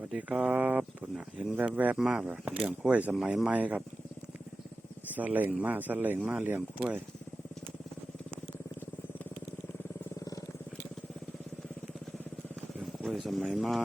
วัสดีครับผมน่ะเห็นแวบๆมากแบบเลี้ยงกล้วยสมัยใหม่ครับสะเล่งมากสะเล่งมากเลี้ยงกล้วยเลี้ยงกล้วยสมัยใหม่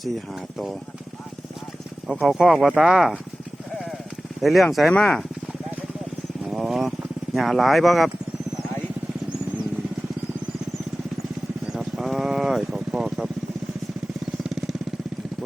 สี่หาโตวเอาเขาคอกว่าตาได้เลี้ยงใส่มาอ๋อหญ้าหลายป่ะครับอืมนะครับเอ้ยขอพ่อครับกล้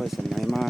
วยสมัยใหม่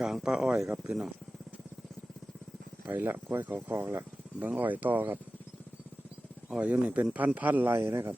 กลางป้าอ้อยครับพี่น้องไปละกล้วยเขาคอกละเบิ้งอ้อยต่อครับ อ้อยอยู่นี่เป็นพันพันๆไรนะครับ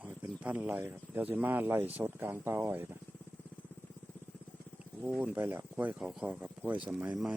อ้อยเป็นพันไรครับเดี๋ยวสิมาไล่สดกลางป่าอ้อยครับวูนไปแล้วกล้วยเขาคอกับกล้วยสมัยใหม่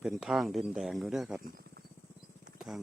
เป็นทางดินแดงอยู่เด้วยครับ ทาง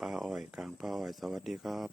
ปลาอ้อยกลางปลาอ้อย สวัสดีครับ